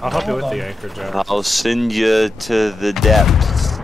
I'll help you with the oh. anchor, Jack. I'll send you to the depths.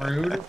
Rude.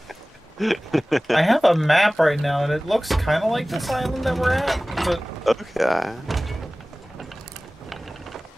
I have a map right now, and it looks kind of like this island that we're at, but Okay.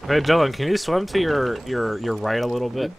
Hey, Dylan, can you swim to your your your right a little bit?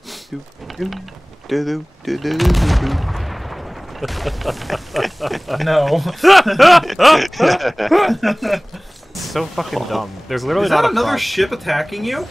No. It's so fucking dumb. There's literally Is not that a another prop. ship attacking you?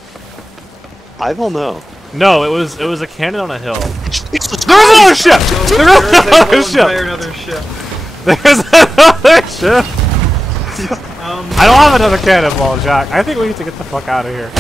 I don't know. No, it was it was a cannon on a hill. It's There's another ship. No, There there is is another ship. entire another ship. There's another ship. Um, I don't have another cannonball, Jack. I think we need to get the fuck out of here.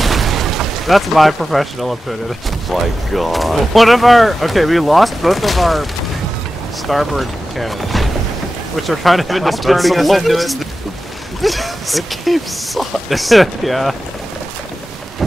That's my professional opinion. my god. One of our okay, we lost both of our starboard cannons, which are kind of turning indispensable. Us into it. this game sucks. yeah.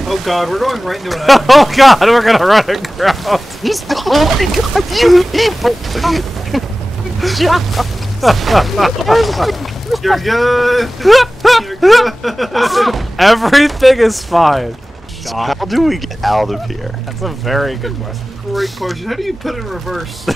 Oh god, we're going right into an island. Oh god, we're gonna run aground. He's oh my god, you people! You're good. You're good. Everything is fine. How do we get out of here? That's a very good question. Great question. How do you put it in reverse?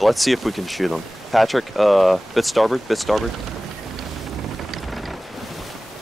Let's see if we can shoot them. Patrick, uh, bit starboard, bit starboard.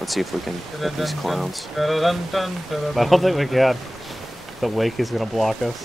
Let's see if we can hit these clowns. I don't think we can. The wake is gonna block us.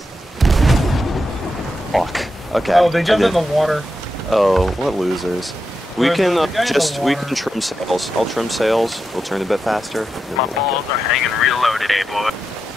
Fuck. Okay. Oh, they I jumped in the water. Oh, what losers. We Where's can uh, guy in the just we can trim sails. I'll trim sails. We'll turn a bit faster. My balls are hanging real low today, boy.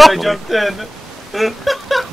I jumped in.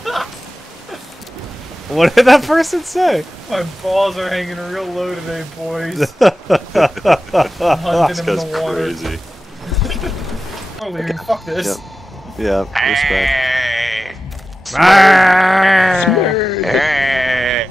What did that person say? My balls are hanging real low today, boys. I'm hunting This in guy's the water. crazy. Oh, leaving. Fuck this. Yep. Yeah, respect. Hey. Hey.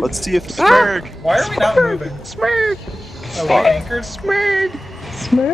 Let's see if Why are we not moving? Are we anchored?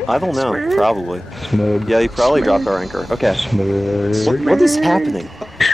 I don't know. Probably. Yeah, you probably dropped our anchor. Okay. What, what is happening?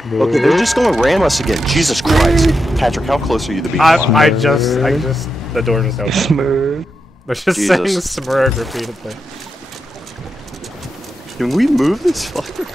Okay, they're just gonna ram us again. Jesus Christ. Patrick, how close are you to being I. I just, I just, the door just opened. They're just saying Jesus. Smurg repeatedly. Can we move this fucker?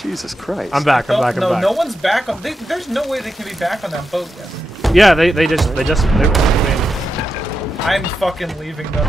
Jesus Christ. I'm back, I'm No, back, I'm no, back. no one's back on. They, there's no way they can be back on that boat yet. Yeah, they, they just, they just, they, I mean, I'm fucking leaving them.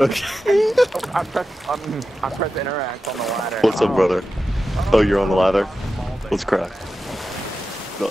Okay. I press, um, I press interact on the ladder. What's up, brother? Oh, you're on the ladder? Let's crack. No.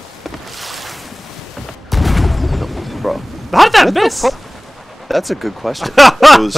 No, Bro, how did that miss? that's a good question. It was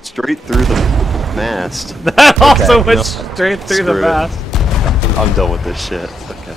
straight through the mast. That also Okay, went no. straight through Screw the it. mast. I'm done with this shit. Okay.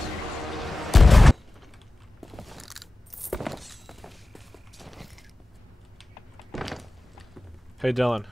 Hey, Dylan.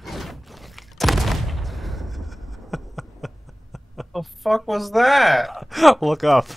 The fuck was that? Look up.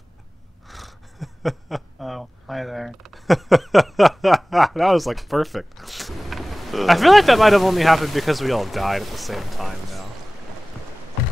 Oh, hi there. that was like perfect. I feel like that might have only happened because we all died at the same time now.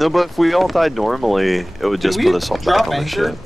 No, but if we all died normally, it would just we put us all back on the ship.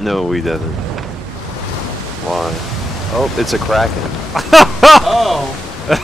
No, we didn't. Why? Oh, it's a kraken. Oh, Shit.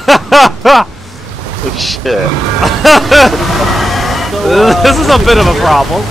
so, uh, this is a bit of a problem.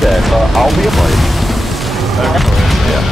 Okay, uh, I'll be a bite. Yeah.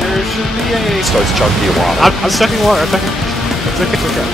there should be a. Starts chunky water. I'm, I'm checking water. I'm checking. I'm checking. Okay.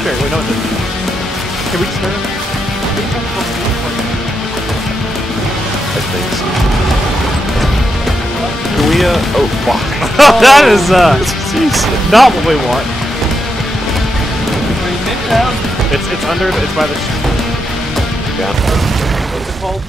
Sure. Wait, no. it's- Can we turn? I think so. Can we, uh, oh, fuck. that is uh Jeez. not what we want. Wait, Nick down. It's it's under. It's by the. Yeah. What's it called?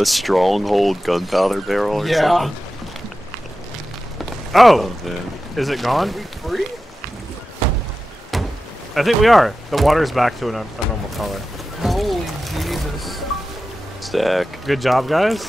A stronghold gunpowder barrel or Yeah. something. Oh, Oh, man. is it gone? Are We free? I think we are. The water is back to a, a normal color. Holy Jesus. Stack. Good job, guys.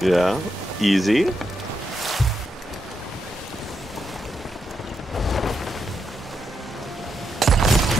Yeah. Easy.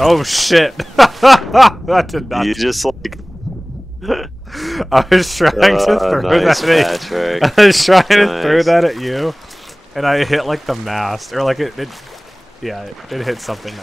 Oh shit! that did not. You just like I was trying to Uh, throw nice, that at Patrick. I was trying to throw that at you, and I hit like the mast, or like it, it yeah, it, it hit something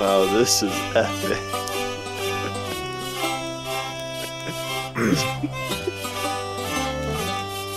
Wow, this is epic.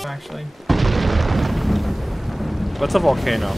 Actually. What's a volcano?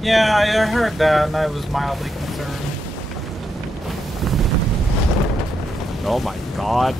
Yeah, I I heard that, and I was mildly concerned. Oh my god.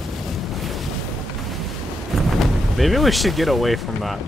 Maybe we should get away from that.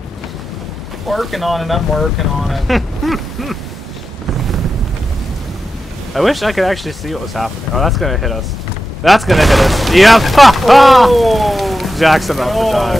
Working on it. I'm working on it. I wish I could actually see what was happening. Oh, that's gonna hit us. That's gonna hit us. Yep. oh, Jack's about to die.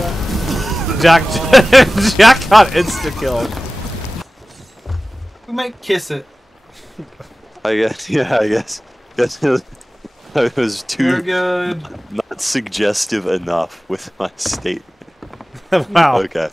no. Jack, Jack got insta killed. We might kiss it. I guess, yeah, I guess. guess it was too good. not suggestive enough with my statement. wow. Okay.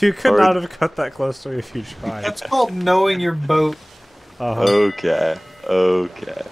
You could Or- not have cut that close to me if you tried. That's called knowing your boat. Uh-huh. Okay. Okay.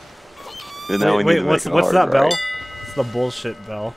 And now wait, we need wait, to what's make it what's that hard, bell? right? It's the bullshit bell.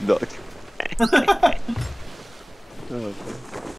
No. Okay.